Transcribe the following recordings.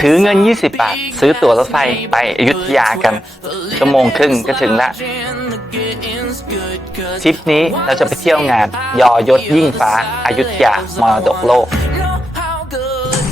ถือเงิน 20 บาท ซื้อตั๋วรถไฟไปอยุธยากัน ชั่วโมงครึ่งก็ถึงละทริปนี้เราจะไปเที่ยวงานยอยศยิ่งฟ้าอายุธยามรดกโลก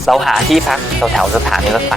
เราหาที่พักแถวๆสถานีรถไฟ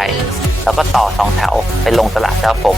แล้วก็ต่อสองแถวไปลงตลาดเจ้าผม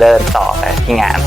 เดินต่อไปที่งาน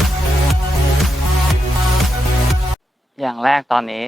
อย่างแรกตอนนี้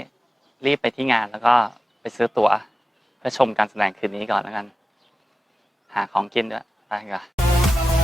รีบไปที่งานแล้วก็ไปซื้อตั๋ว เพื่อชมการแสดงคืนนี้ก่อนแล้วกัน หาของกินด้วยไปกัน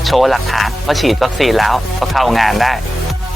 โชว์หลักฐานว่าฉีดวัคซีนแล้วก็เข้างานได้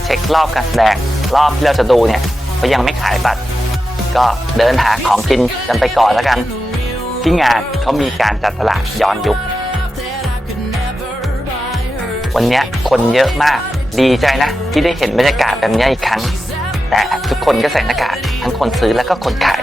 เช็ครอบการแสดงรอบที่เราจะดูเนี่ยก็ยังไม่ขายบัตร ก็เดินหาของกินกันไปก่อนแล้วกัน ที่งานเขามีการจัดตลาดย้อนยุค วันนี้คนเยอะมากดีใจนะ ที่ได้เห็นบรรยากาศแบบนี้อีกครั้ง แต่ทุกคนก็ใส่หน้ากากทั้งคนซื้อแล้วก็คนขาย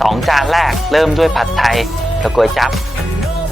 สองจานแรกเริ่มด้วยผัดไทยกับก๋วยจั๊บ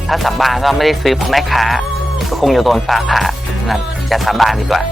ถ้าสับบานก็ไม่ได้ซื้อเพราะแม่ค้า ก็คงจะโดนฟ้าผ่านั้นจะสาบานดีกว่า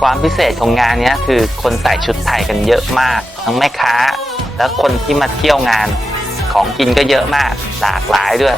ความพิเศษของงานนี้คือคนใส่ชุดไทยกันเยอะมาก ทั้งแม่ค้า และคนที่มาเที่ยวงานของกินก็เยอะมากหลากหลายด้วย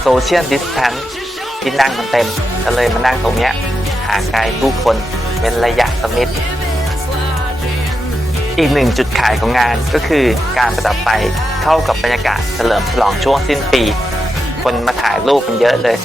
โซเชียลดิสแทนที่นั่งมันเต็มก็เลยมานั่งตรงเนี้ยห่างไกลผู้คนเป็นระยะสมิธ อีกหนึ่งจุดขายของงานก็คือการประดับไฟเข้ากับบรรยากาศเฉลิมฉลองช่วงสิ้นปี คนมาถ่ายรูปกันเยอะเลย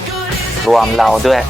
รวมเราด้วย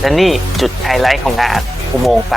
และนี่จุดไฮไลท์ของงานอุโมงค์ไฟ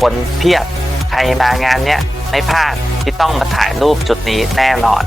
คนเพียบใครมางานเนี้ยไม่พลาดที่ต้องมาถ่ายรูปจุดนี้แน่นอน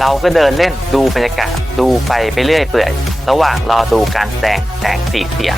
เราก็เดินเล่นดูบรรยากาศดูไฟไปเรื่อยเปื่อย ระหว่างรอดูการแสดงแสงสีเสียง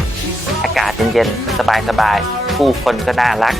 อากาศเย็นๆสบายๆผู้คนก็น่ารัก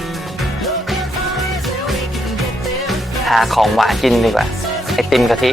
หาของหวานกินดีกว่า ไอติมกะทิ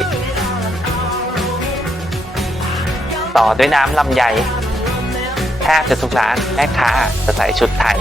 ต่อด้วยน้ำลำไยแทบจะทุกร้านแม่ค้าจะใส่ชุดไทย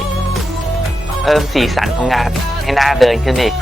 เพิ่มสีสันของงานให้หน้าเดินขึ้นอีก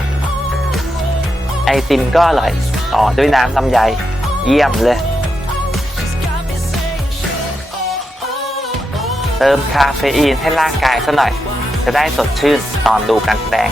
ไอติมก็อร่อย ต่อด้วยน้ำลำไยเยี่ยมเลยเติมคาเฟอีนให้ร่างกายซะหน่อย จะได้สดชื่นตอนดูการแสดง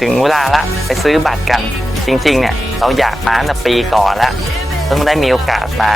ถึงเวลาละไปซื้อบัตรกัน จริง ๆ เนี่ย เราอยากมาตั้งแต่ปีก่อนแล้วเพิ่งได้มีโอกาสมา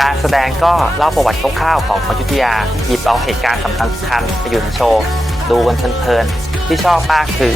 การแสดงก็เล่าประวัติคร่าวๆของอยุธยาหยิบเอาเหตุการณ์สำคัญๆไปอยู่ในโชว์ ดูกันเพลินๆที่ชอบมากคือ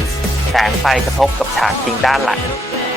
แสงไฟกระทบกับฉากจริงด้านหลัง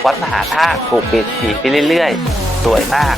วัดมหาธาตุถูกปิดสีไปเรื่อยๆ สวยมาก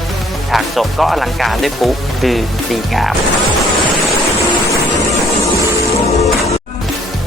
ฉากจบก็อลังการด้วยปุ๊บคือดีงาม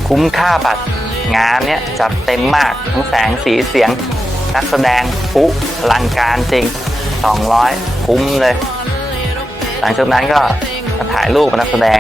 คุ้มค่าบัตร งานเนี้ยจัดเต็มมากทั้งแสงสีเสียงนักแสดงปุ๊อลังการจริง 200 คุ้มเลย หลังจากนั้นก็มาถ่ายรูปกับนักแสดง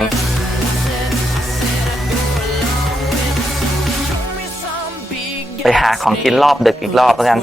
ไปหาของกินรอบดึกอีกรอบแล้วกัน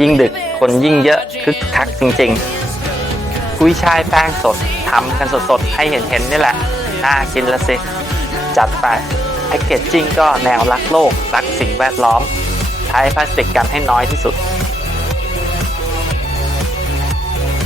ยิ่งดึกคนยิ่งเยอะคึกคักจริงๆ กุยช่ายแป้งสดทำกันสดๆ ให้เห็นๆนี่แหละ น่ากินละสิ จัดไป แพคเกจจิ้งก็แนวรักโลก รักสิ่งแวดล้อม ใช้พลาสติกกันให้น้อยที่สุด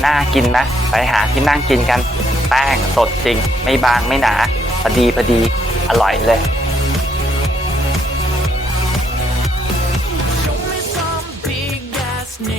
น่ากินนะ ไปหาที่นั่งกินกัน แป้งสดจริง ไม่บางไม่หนา พอดีพอดี อร่อยเลย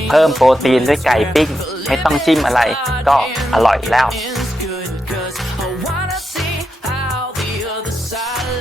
เพิ่มโปรตีนด้วยไก่ปิ้ง ไม่ต้องจิ้มอะไรก็อร่อยแล้ว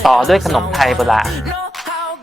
ต่อด้วยขนมไทยโบราณ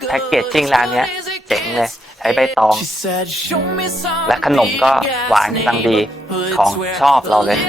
แพ็กเกจจิ้งร้านเนี้ยเจ๋งเลยใช้ใบตอง และขนมก็หวานกำลังดีของชอบเราเลย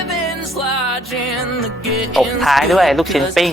ตบท้ายด้วยลูกชิ้นปิ้ง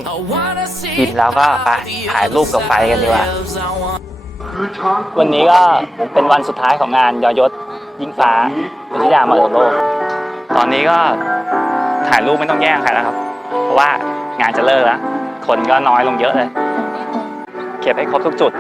กินแล้วก็ไปถ่ายรูปกับไฟกันดีกว่าวันนี้ก็เป็นวันสุดท้ายของงานยอยศยิ่งฟ้าวิทยามรดกโลก ตอนนี้ก็ถ่ายรูปไม่ต้องแย่งใครแล้วครับ เพราะว่างานจะเลิกแล้ว คนก็น้อยลงเยอะเลย เก็บให้ครบทุกจุด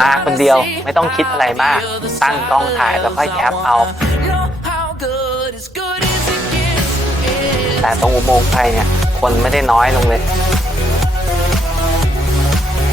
มาคนเดียวไม่ต้องคิดอะไรมาก ตั้งกล้องถ่ายแล้วค่อยแคปเอา แต่ตรงอุโมงค์ไฟเนี่ย คนไม่ได้น้อยลงเลย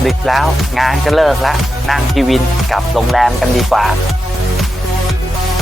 ดึกแล้วงานก็เลิกแล้วนั่งพีวินกลับโรงแรมกันดีกว่า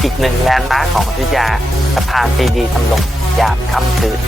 อีกหนึ่งแลนด์มาร์คของอยุธยาสะพานปรีดีทำลงยามค่ำคืน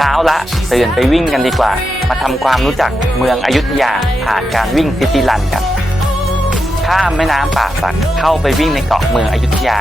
ช้าละตื่นไปวิ่งกันดีกว่า มาทำความรู้จักเมืองอยุธยาผ่านการวิ่งซิตี้รันกันข้ามแม่น้ำป่าสักเข้าไปวิ่งในเกาะเมืองอยุธยา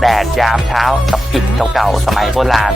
แดดยามเช้ากับอิฐเก่าๆสมัยโบราณ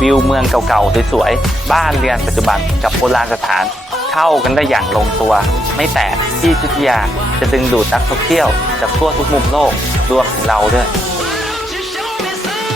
วิวเมืองเก่าๆสวยๆบ้านเรือนปัจจุบันกับโบราณสถานเข้ากันได้อย่างลงตัว ไม่แปลกที่อยุธยาจะดึงดูดนักท่องเที่ยวจากทั่วทุกมุมโลกรวมถึงเราด้วย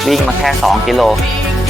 วิ่งมาแค่ 2 กิโล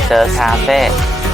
เจอคาเฟ่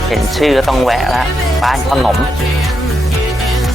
เห็นชื่อก็ต้องแวะล้วบ้านขนม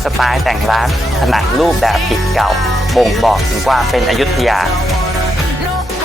สไตล์แต่งร้านผนังรูปแบบอิฐเก่า บ่งบอกถึงความเป็นอยุธยา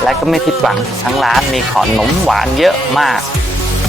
และก็ไม่ผิดหวังทั้งร้านมีขนมหวานเยอะมาก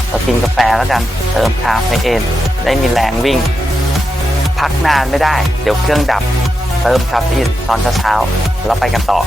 เรากินกาแฟแล้วกันเติมคาเฟอีนได้มีแรงวิ่ง พักนานไม่ได้ เดี๋ยวเครื่องดับ เติมคาเฟอีนตอนเช้าๆแล้วไปกันต่อ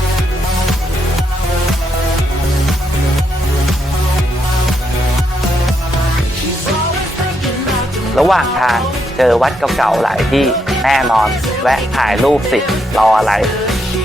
ระหว่างทางเจอวัดเก่าๆหลายที่แน่นอนแวะถ่ายรูปสิรออะไร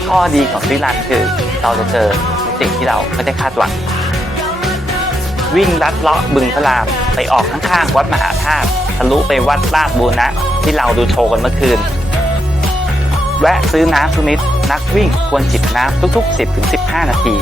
ข้อดีของฟิลันคือเราจะเจอสิ่งที่เราไม่ได้คาดหวัง วิ่งลัดเลาะบึงพระรามไปออกข้างๆวัดมหาธาตุทะลุไปวัดลาดบูรณะที่เราดูโชว์กันเมื่อคืน แวะซื้อน้ำทุนิดนักวิ่งควรจิบน้ำทุก ๆ 10-15 นาที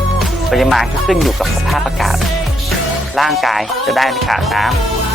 ปริมาณก็ขึ้นอยู่กับสภาพอากาศ ร่างกายจะได้ไม่ขาดน้ำ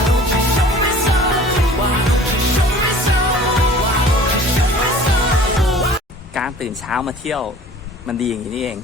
การตื่นเช้ามาเที่ยว มันดีอย่างนี้นี่เอง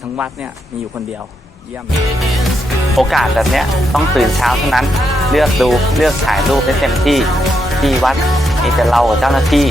ทั้งวัดเนี่ยมีอยู่คนเดียว เยี่ยม โอกาสแบบเนี้ยต้องตื่นเช้าเท่านั้น เลือกดูเลือกถ่ายรูปให้เต็มที่ที่วัดมีแต่เราเจ้าหน้าที่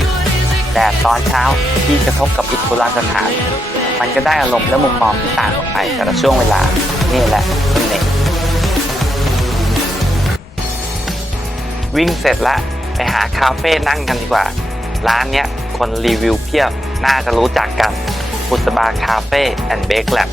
แต่ตอนเช้าที่กระทบกับอิฐโบราณสถาน มันก็ได้อารมณ์และมุมมองที่ต่างออกไปแต่ละช่วงเวลา นี่แหละเสน่ห์วิ่งเสร็จละ ไปหาคาเฟ่นั่งกันดีกว่า ร้านเนี้ยคนรีวิวเพียบ น่าจะรู้จักกันบุษบาคาเฟ่แอนด์เบคแลบ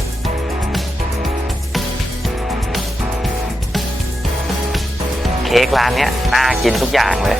เค้กร้านเนี้ยน่ากินทุกอย่างเลย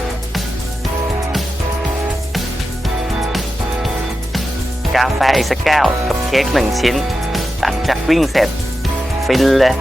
กาแฟอีกสักแก้วกับเค้กหนึ่งชิ้น หลังจากวิ่งเสร็จ ฟินเลย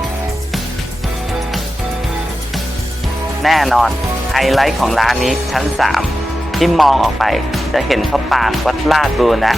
แน่นอน ไฮไลท์ของร้านนี้ชั้น 3 ที่มองออกไปจะเห็นพระปางวัดลาดบูรณะ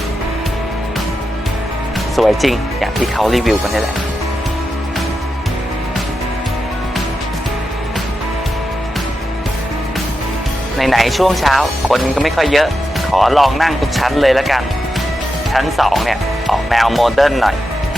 สวยจริงอย่างที่เขารีวิวกันนี่แหละไหนๆช่วงเช้าคนก็ไม่ค่อยเยอะ ขอลองนั่งทุกชั้นเลยแล้วกัน ชั้น 2 เนี่ย ออกแนวโมเดิร์นหน่อย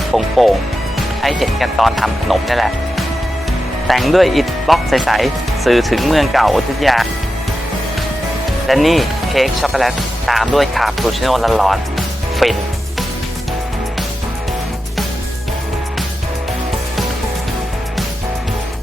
โป่งๆให้เห็นกันตอนทำขนมนี่แหละ แต่งด้วยอิฐบล็อกใสๆ สื่อถึงเมืองเก่าอยุธยา และนี่เค้กช็อกโกแลตตามด้วยคาปูชิโน่ร้อนๆฟิน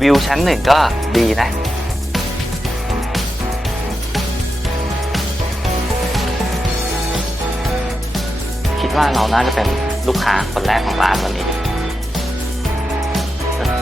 วิวชั้นหนึ่งก็ดีนะ คิดว่าเราน่าจะเป็นลูกค้าคนแรกของร้านวันนี้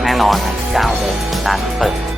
แน่นอนครับเก้าโมงร้านเปิด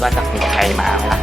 ว่าจะมีใครมาไหมล่ะ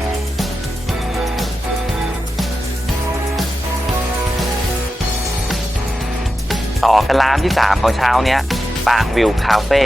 ต่อกันร้านที่ 3 ของเช้าเนี้ยปางวิวคาเฟ่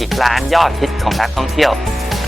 อีกร้านยอดฮิตของนักท่องเที่ยว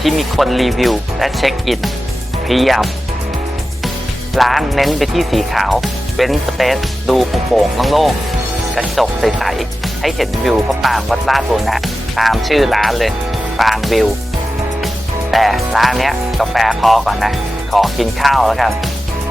ที่มีคนรีวิวและเช็คอินเพียบร้านเน้นไปที่สีขาวเว้นสเปซดูโปร่งโล่งๆกระจกใสๆให้เห็นวิวพระปางวัดลาดบูรณะตามชื่อร้านเลยปางวิว แต่ร้านเนี้ยกาแฟพอก่อนนะ ขอกินข้าวแล้วกัน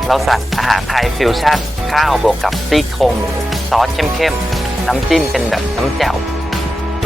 เราสั่งอาหารไทยฟิวชั่นข้าวบวกกับซี่โครงหมูซอสเข้มๆ น้ำจิ้มเป็นแบบน้ำแจ่ว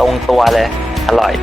ลงตัวเลย อร่อย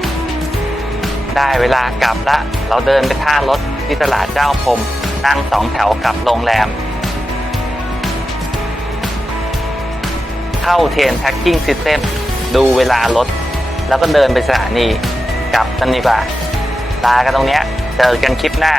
ได้เวลากลับละ เราเดินไปท่ารถที่ตลาดเจ้าพรมนั่งสองแถวกลับโรงแรม เข้าเทนแท็กกิ้งซิสเต็มดูเวลารถ แล้วก็เดินไปสถานี กลับกันดีกว่า ลากันตรงเนี้ยเจอกันคลิปหน้า